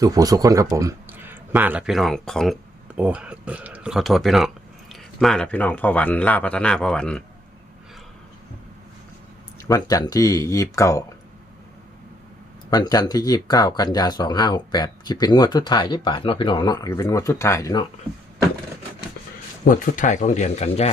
สู่ผู้สุขคนครับผม มาแล้วพี่น้องของโอ้ขอโทษพี่น้อง มาแล้วพี่น้องพ่อหวันล่าพัฒนาพ่อหวัน วันจันทร์ที่ยี่สิบเก้าวันจันทร์ที่ยี่สิบเก้ากันยาสองห้าหกแปดที่เป็นงวดชุดท้ายที่ป่าทเนาะพี่น้องเนาะที่เป็นงวดชุดท้ายเนาะงวดชุดท้ายของเดือนกันยา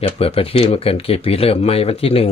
อย่าเปิดประเทศมาเกินเกปีเริ่มไม่วันที่หนึ่ง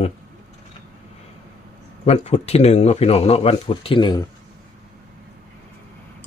วันพุธที่หนึ่งเนาะพี่น้องเนาะวันพุธที่หนึ่ง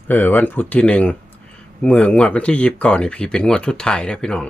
เออ วันพุธที่หนึ่งเมื่องวดวันที่ยิบก่อนนี่พี่เป็นงวดชุดไทายนะพี่น้อง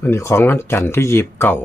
อันนี้ของวันจันทร์ที่ยิบเก่า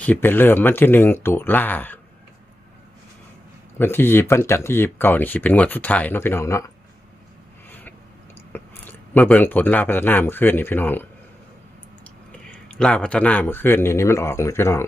ขีเป็นเริ่มวันที่หนึ่งตุลาวันที่ยิบวันจันทร์ที่ยิบเก่านี่ขีเป็นงวดสุดท้ายเนาะพี่น้องเนาะเมื่อเบิงผลลาพัฒนาเมื่อคืนนี่พี่น้อง ล่าพัฒนามาขึ้นนี่นี่มันออกไหมพี่น้อง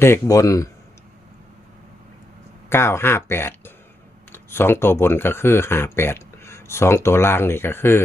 เลขบนเก้าห้าแปดสองตัวบนก็คือห้าแปดสองตัวล่างนี่ก็คือ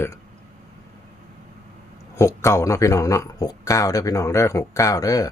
หกเก้าเนาะพี่น้องเนาะหกเก้าเด้อพี่น้องเด้อหกเก้าเด้อ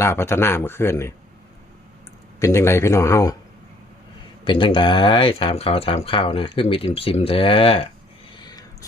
ล่าพัฒนามาขึ้นนี่เป็นยังไงพี่น้องเฮาเป็นยังไงถามข่าวถามข้าวนะคือมีดิมซิมแท้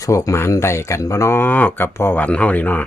โชคหมานใดกันบ่นาะกับพ่อหวันเฮานี่เนาะ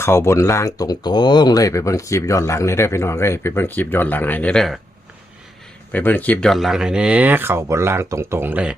เข้าบนล่างตรงๆเลยไปเบิ่งคลิปย้อนหลังในเด้อพี่น้องเอ้ยไปเบิ่งคลิปย้อนหลังให้ในเด้อไปเบิ่งคลิปย้อนหลังให้แน่เข้าบนล่างตรงๆเลย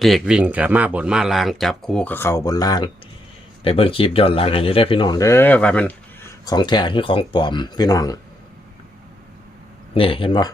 เรียกวิ่งกับมาบนมาล่างจับคู่กับเข้าบนล่างไปเบิ่งคลิปย้อนหลังให้ในเด้อพี่น้องเด้อว่ามันของแท้หรือของปลอมพี่น้องเนี่ยเห็นบ่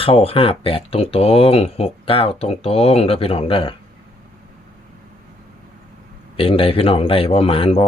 เข้าห้าแปดตรงๆหกเก้าตรงๆเด้อพี่น้องเด้อ เป็นใดพี่น้องได้บ่หมานบ่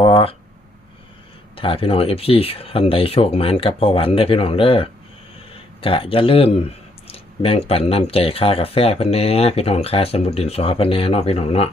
ถ้าพี่น้องเอฟซีท่านใดโชคหมานกับพ่อหวันได้พี่น้องเด้อกะอย่าลืมแบ่งปันน้ำใจค่ากาแฟพิ่นแหน่พี่น้องค่าสมุดดินสอพิ่นแหน่เนาะพี่น้องเนาะ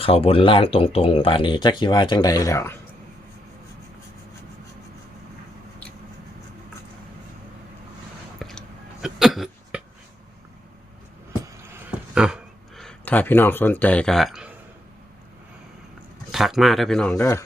เข้าบนล่างตรงๆป่านนี้จักคิดว่าจังใดแล้วเอาถ้าพี่น้องสนใจกะ ทักมาได้พี่น้องเด้อ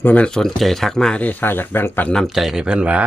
เมื่อมันสนใจทักมาดิถ้าอยากแบ่งปันน้ำใจให้เพื่อนว่า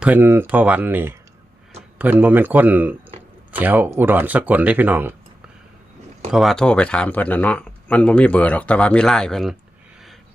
เพิ่อนพ่อวันนี่ เพิ่อนบ่แม่นคนแถวอุดรสกลได้พี่น้อง เพราะว่าโทรไปถามเพิ่อนนะเนาะมันบ่มีเบอร์หรอกแต่ว่ามีไลน์เพิ่อน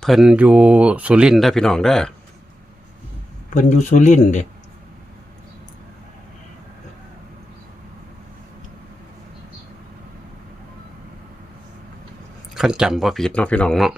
เพิ่อนอยู่สุรินทร์เด้พี่น้องเด้อเพิ่อนอยู่สุรินทร์เด้ ขั้นจำพอผิดเนาะพี่น้องเนาะ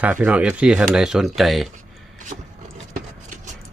ถ้าพี่น้องเอฟซีท่านใดสนใจ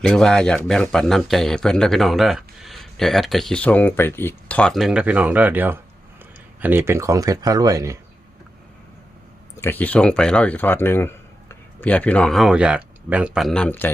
หรือว่าอยากแบ่งปันน้ำใจให้เพื่อนได้พี่น้องเด้อเดี๋ยวแอดกับขีส่งไปอีกทอดหนึ่งได้พี่น้องเด้อเดี๋ยว อันนี้เป็นของเพชรพารวยนี่กับขีส่งไปเล่าอีกทอดหนึ่งเพื่อพี่น้องเฮาอยากแบ่งปันน้ำใจ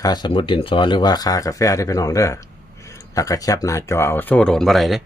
ค่าสมุดดินซอหรือว่าค่ากาแฟได้พี่น้องเด้อแล้วก็แคปหน้าจอเอาโซ่โดนบ่ไรเด้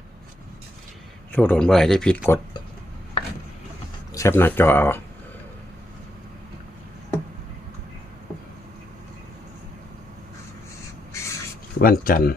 โซ่โดนบ่ไรได้ผิดกฎ ปหน้าจอเอาวันจันทร์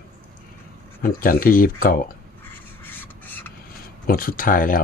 วันจันทร์ที่ยีบเก้าหมดสุดท้ายแล้ว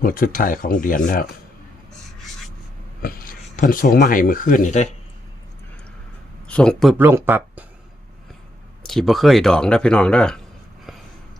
หมดสุดท้ายของเดือนแล้วพิ่นส่งมาให้มือขึ้นนี่ได้ส่งปึ๊บลงปับขี่บ่เคยดองได้พี่น้องเด้อ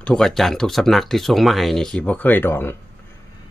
ทุกอาจารย์ทุกสำนักที่ส่งมาให้นี่ขี่บ่เคยดอง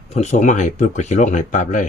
เพ่นส่งมาให้ปุ๊บก็ขี้ลงให้ปั๊บเลย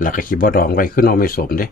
แล้วก็ขี้บ่ดองไว้คือนเอาไม่สมเด้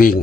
วิ่ง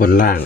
บนล่าง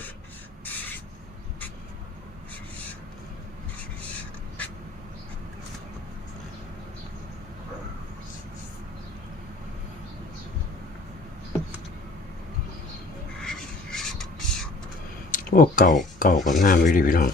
โอ้ เก่า เก่าก็งามไว้ดิพี่น้อง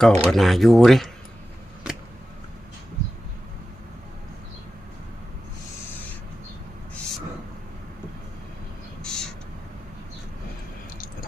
เก่าก็นาอยู่เดิ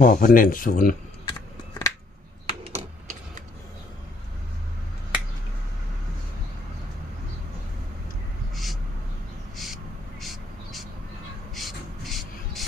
พ่อพันเน่นศูนย์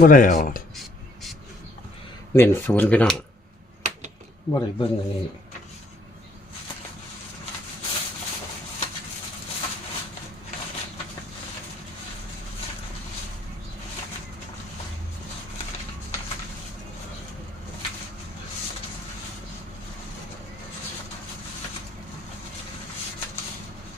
บ่ได้เอาเน้นศูนย์พี่น้องบ่ได้เบิ่งอันนี้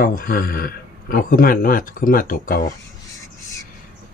ก้าห้าเอาขึ้นมามาขึ้นมาตัวเก่า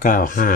เก้าห้า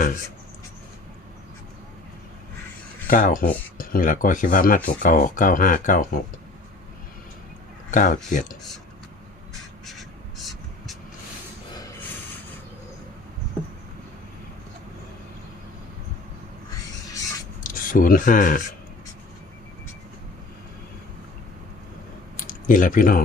เก้าหกนี่แหละก็คิดว่ามาตัวเก่าเก้าห้าเก้าหกเก้าเจ็ดศูนย์ห้านี่แหละพี่น้อง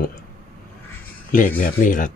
เลขแบบนี้ละ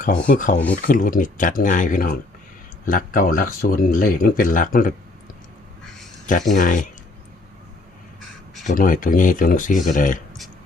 เขาคือเขารุดขึ้นรุดนี่จัดง่ายพี่น้องหลักเก่าหลักศูนย์เลขมันเป็นหลักมันแบบจัดง่าย ตัวน้อยตัวใหญ่ตัวนังซีก็ได้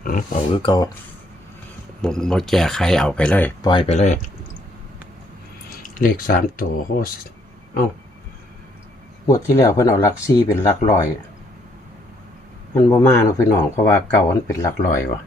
เอาเอาคือเก่าบ่บ่แก่ใครเอาไปเลย ปล่อยไปเลย เลขสามตัวโอ้เอ้างวดที่แล้วเพิ่นเอาหลักซีเป็นหลักร้อย มันบ่มาเนาะพี่น้องเพราะว่าเก่ามันเป็นหลักร้อยวะ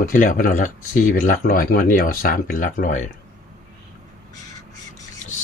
งวดที่แล้วเพิ่นเอาหลักสี่เป็นหลักร้อยงวดนี้เอาสามเป็นหลักร้อย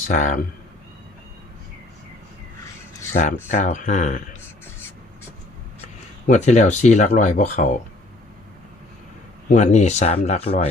สามสามเก้าห้างวดที่แล้วสี่หลักร้อยบ่เขางวดนี้สามหลักร้อย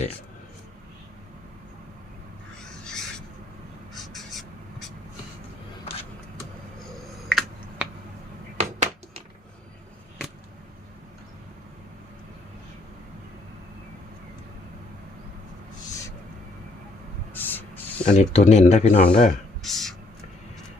อันนี้ตัวเน้นได้พี่น้องเด้อ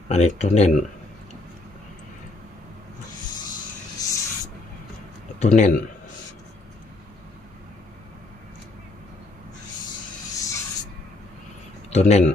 อันนี้ตัวเน้น ตัวเน้นตัวเน้น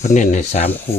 ตัวเน้นในสามคู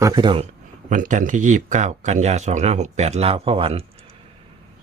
อะพี่น้อง วันจันทร์ที่ยี่บเก้ากันยาสองห้าหกแปดลาวพ่อหวัน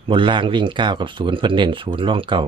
บนล่างวิ่งเก้ากับศูนย์เพิ่นเน้นศูนย์ร่องเก่า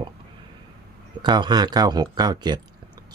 เก้าห้าเก้าหกเก้าเจ็ด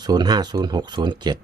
ศูนย์ห้าศูนย์หกศูนย์เจ็ด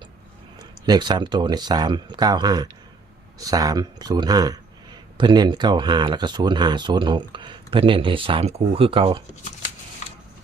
เลขสามตัวในสามเก้าห้าสามศูนย์ห้าเพิ่นเน้นเก้าห้าแล้วก็ศูนย์ห้าศูนย์หกเพิ่นเน้นให้สามคูคือเก่า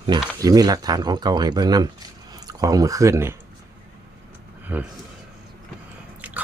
เนี่ยยังมีหลักฐานของเก่าให้เบิ่งน้ำของมือขึ้นเนี่ย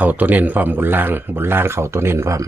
เขาตัวเน้นพร้อมบนล่าง บนล่างเขาตัวเน้นพร้อม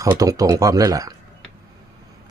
เขาตรงๆพร้อมเลยล่ะ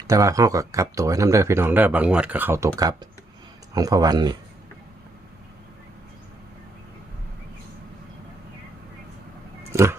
แต่ว่าห้อกับกลับตัวไว้น้ำเด้อพี่น้องเด้บางงวดกับเขาตัวกลับ ของพระวันนี่นะ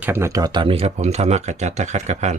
แคปหน้าจอตามนี้ครับผมธรรมะกระจัดตะคัดกระพัน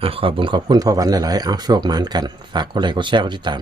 อขอบุญขอบคุณพ่อวันหลาย ๆ เอาโชคหมานกัน ฝากกดไลค์กดแชร์กดติดตาม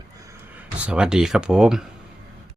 สวัสดีครับผม